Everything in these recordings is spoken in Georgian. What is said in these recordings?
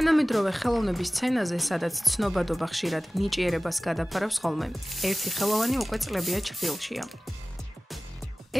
თანამედროვე ხელოვნების სცენაზე, სადაც ცნობადობა ხშირად ნიჭიერებას გადაფარავს ხოლმე, ერთი ხელოვანი უკვე წლებია ჩრდილშია.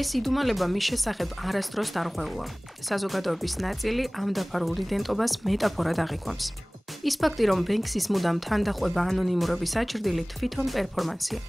ეს იდუმალება მის შესახებ არასდროს დარღვეულა. საზოგადოების ნაწილი ამ დაფარულ იდენტობას მეტაფორად აღიქვამს. ის ფაქტი, რომ ბენქსის მუდამ თანდაყვება ანონიმურობის აჭრდილი თვითონ პერფორმანსია.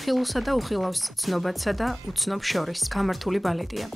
ხილულსა და უხილავს ცნობაცა და უცნობ შორის გამართული ბალეტია.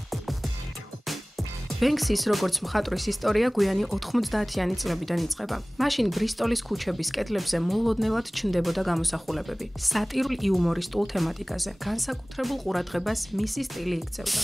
ბენქსის როგორც მხატვრის ისტორია გვიანი 90-იანი წლებიდან იწყება. მაშინ ბრისტოლის ქუჩების კედლებზე მოულოდნელად ჩნდებოდა გამოსახულებები სატირულ იუმორისტულ თემატიკაზე. განსაკუთრებულ ყურადღებას მისი სტილი იქცევდა.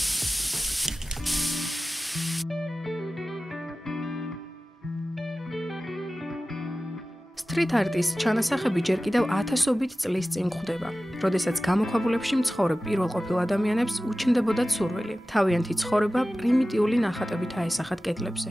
სტრით არტის ჩანასახები ჯერ კიდევ ათასობით წლის წინ გვხვდება. როდესაც გამოქვაბულებში მცხოვრებ პირველ ყოფილ ადამიანებს უჩნდებოდათ სურვილი, თავიანთი ცხოვრება პრიმიტიული ნახატებით აესახათ კედლებზე.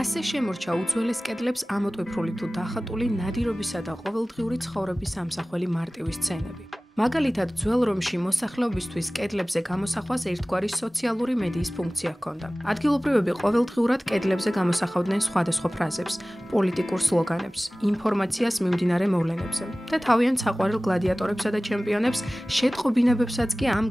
ასე შემორჩა უძველეს კედლებს ამოტვიფრული თუ დახატული ნადირობისა და ყოველდღიური ცხოვრების ამსახველი მარტივი სცენები. მაგალითად, ძველ რომში მოსახლეობისთვის კედლებზე გამოსახვას ერთგვარი სოციალური მედიის ფუნქცია ჰქონდა. ადგილობრივები ყოველდღურად კედლებზე გამოსახავდნენ სხვადასხვა ფრაზებს, პოლიტიკურ სლოგანებს, ინფორმაციას მიმდინარე მოვლენებზე და თავიანთ საყვარელ გლადიატორებსა და ჩემპიონებს შეტყობინებებსაც კი ამ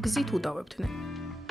გზით უტოვებდნენ.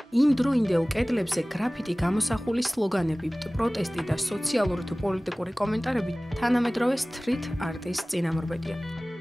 იმ დროინდელ კედლებზე გრაფიტი გამოსახული სლოგანები, პროტესტი და სოციალური თუ პოლიტიკური კომენტარები თანამედროვე სტრით არტის წინამორბედია.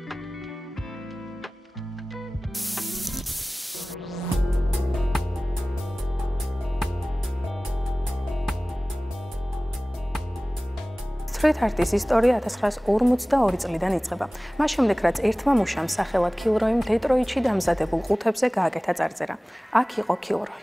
Street art-ის ისტორია 1942 წლიდან იწყება. მას შემდეგ რაც ერთმა მუშამ სახელად კილროიმ დეტროიტში დამზადებულ ყუთებზე გააკეთა წარწერა. აქ იყო კილროი.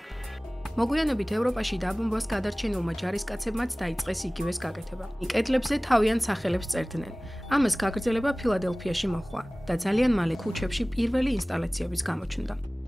მოგვიანებით ევროპაში დაბომბვას გადარჩენილმა ჯარისკაცებმაც დაიწყეს იგივეს გაკეთება. კედლებზე თავიანთ სახელებს წერდნენ. ამას გაგრძელება ფილადელფიაში მოხდა და ძალიან მალე ქუჩებში პირველი ინსტალაციებიც გამოჩნდა.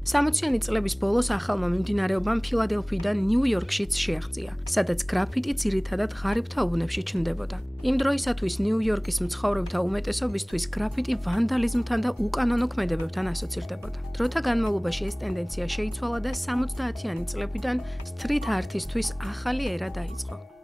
60-იანი წლების ბოლოს ახალმა მიმდინარეობამ ფილადელფიიდან ნიუ-იორკშიც შეაღწია, სადაც გრაფიტი ძირითადად ღარიბთა უბნებში ჩნდებოდა. იმ დროისათვის ნიუ-იორკის მცხოვრებთა უმეტესობისთვის გრაფიტი ვანდალიზმთან და უკანონო ქმედებებთან ასოცირდებოდა. დროთა განმავლობაში ეს ტენდენცია შეიცვალა და 70-იანი წლებიდან სტრით არტისთვის ახალი ერა დაიწყო.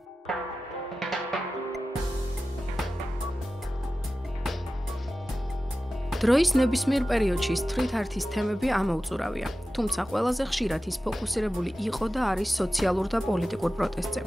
დროის ნებისმიერ პერიოდში სტრით არტის თემები ამოუწურავია, თუმცა ყველაზე ხშირად ის ფოკუსირებული იყო და არის სოციალურ და პოლიტიკურ პროტესტზე.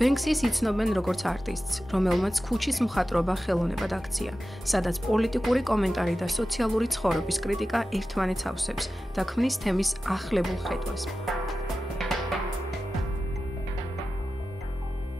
ბენქსის იცნობენ როგორც არტისტს, რომელმაც ქუჩის მხატვრობა ხელოვნებად აქცია, სადაც პოლიტიკური კომენტარი და სოციალური ცხოვრების კრიტიკა ერთმანეთს ავსებს და ქმნის თემის ახლებულ ხედვას.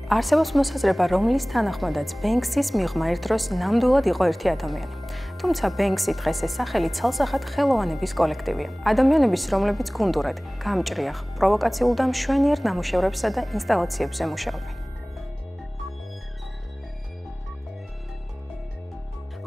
არსებობს მოსაზრება, რომლის თანახმადაც ბენქსის მიღმა ერთდროს ნამდვილად იყო ერთი ადამიანი. თუმცა ბენქსი დღეს ეს სახელი ცალსახად ხელოვანების კოლექტივია. ადამიანების, რომლებიც გუნდურად, გამჭრიახ, პროვოკაციულ და მშვენიერ ნამუშევრებსა და ინსტალაციებზე მუშაობენ.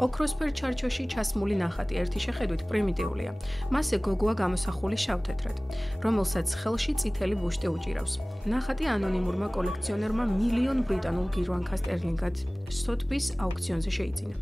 ოქროსფერ ჩარჩოში ჩასმული ნახატი ერთი შეხედვით პრიმიტიულია. მასე გოგოა გამოსახული შავთეთრად, რომელსაც ხელში წითელი ბუშტი უჭირავს. ნახატი ანონიმურმა კოლექციონერმა მილიონ ბრიტანულ გირვანქას სტერლინგად სოთბის აუქციონზე შეიძინა.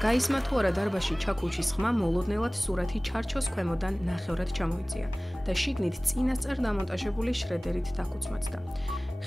გაისმა თუ არა დარბაში ჩაკუჩის ხმა მოლოდნელად სურათი ჩარჩოს ქვემოდან ნახევრად ჩამოიწია და შიგნით წინასწარ დამონტაჟებული შრედერით დაკუცმაცდა.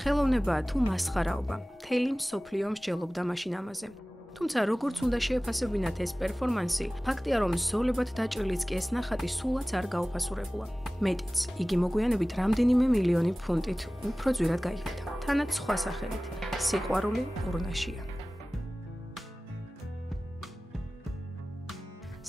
ხელოვნებაა თუ მასხარაობა? თელი მსოფლიო მსჯელობდა მაშინ ამაზე. თუმცა როგორც უნდა შეეფასებინათ ეს პერფორმანსი, ფაქტია რომ ზოლებად დაჭრილიც კი ეს ნახატი სულაც არ გაუფასურებულა. მეტიც, იგი მოგვიანებით რამდენიმე მილიონი ფუნტით უფრო ძვირად გაიყიდა. თანაც სხვა სახელით, სიყვარული ურნაშია.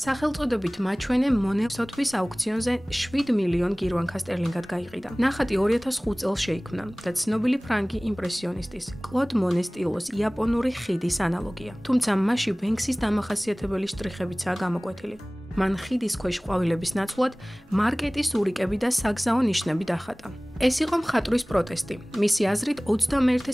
სახელწოდებით მაჩვენე მონესოთვის აუქციონზე 7 მილიონ გირვანქა სტერლინგად გაიყიდა. ნახატი 2005 წელს შეიქმნა და ცნობილი ფრანგი იმპრესიონისტის კლოდ მონეს სტილოს იაპონური ხიდის ანალოგია. თუმცა მასში ბენქსის დამახასიათებელი შტრიხებიცაა გამოკვეთილი. მან ხიდის ქვეშ ყვავილების ნაცვლად მარკეტის ურიკები და საგზაო ნიშნები დახატა. ეს იყო მხატვრის პროტესტი. მისი აზრით 21-ე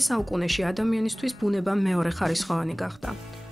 საუკუნეში ადამიანისთვის ბუნება მეორე ხარისხოვანი გახდა.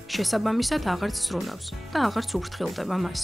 შესაბამისად აღარც ზრუნავს და აღარც უფრთხილდება მას.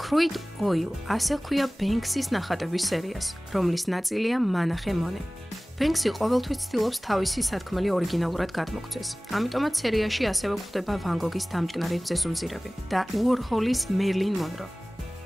Crude Oil ასე ქვია Banks-ის ნახატების სერიას, რომლის ნაწილია მანახე მონე. Banks-ი ყოველთვის ცდილობს თავისი სათქმელი ორიგინალურად გადმოგცეს. ამიტომაც სერიაში ასევე გვხვდება Van Gogh-ის დამჭკნარი ძესუმზირები და Warhol-ის Marilyn Monroe.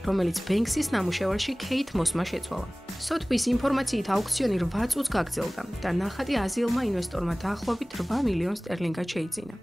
რომელიც ბენქსის ნამუშევარში ქეით მოსმა შეცვალა. სოთბის ინფორმაციით აუქციონი 8 წუთს გაგრძელდა და ნახატი აზიელმა ინვესტორმა დაახლოებით 8 მილიონ სტერლინგად შეიძინა.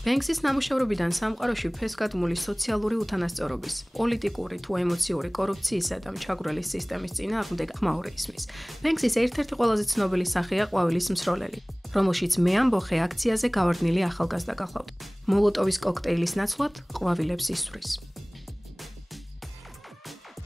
ბენქსის ნამუშევრებიდან სამყაროში ფესკადმული სოციალური უთანასწორობის, პოლიტიკური თუ ემოციური კორუფციისა და მჩაგვრელის სისტემის წინააღმდეგ ხმაური ისმის. ბენქსის ერთ-ერთი ყველაზე ცნობილი სახეა ყვავილის მსროლელი, რომელშიც მე ამბოხე აქციაზე გავარდნილი ახალგაზრდა გახლავთ. მოლოტოვის კოქტეილის ნაცვლად ყვავილებს ისვრის.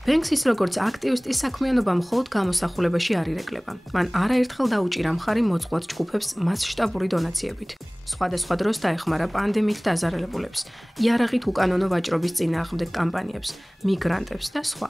ბენქსის როგორც აქტივისტის საქმიანობა მხოლოდ გამოსახულებაში არ ირეკლება. მან არაერთხელ დაუჭირა მხარი მოწყვლად ჯგუფებს მასშტაბური დონაციებით. სხვადასხვა დროს დაეხმარა პანდემიით დაზარალებულებს, იარაღით უკანონო ვაჭრობის წინააღმდეგ კამპანიებს, მიგრანტებს და სხვა.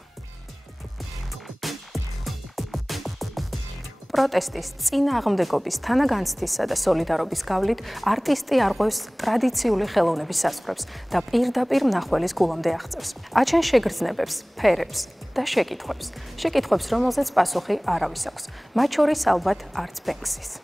პროტესტის წინააღმდეგობის თანაგანცდისა და სოლიდარობის გავლით არტისტი არღვევს ტრადიციული ხელოვნების საზღვრებს და პირდაპირ მნახველის გულამდე აღწევს. აჩენ შეგრძნებებს, ფერებს და შეკითხვებს. შეკითხვებს, რომელზეც პასუხი არავის აქვს. მათ შორის ალბათ არც ბენქსის.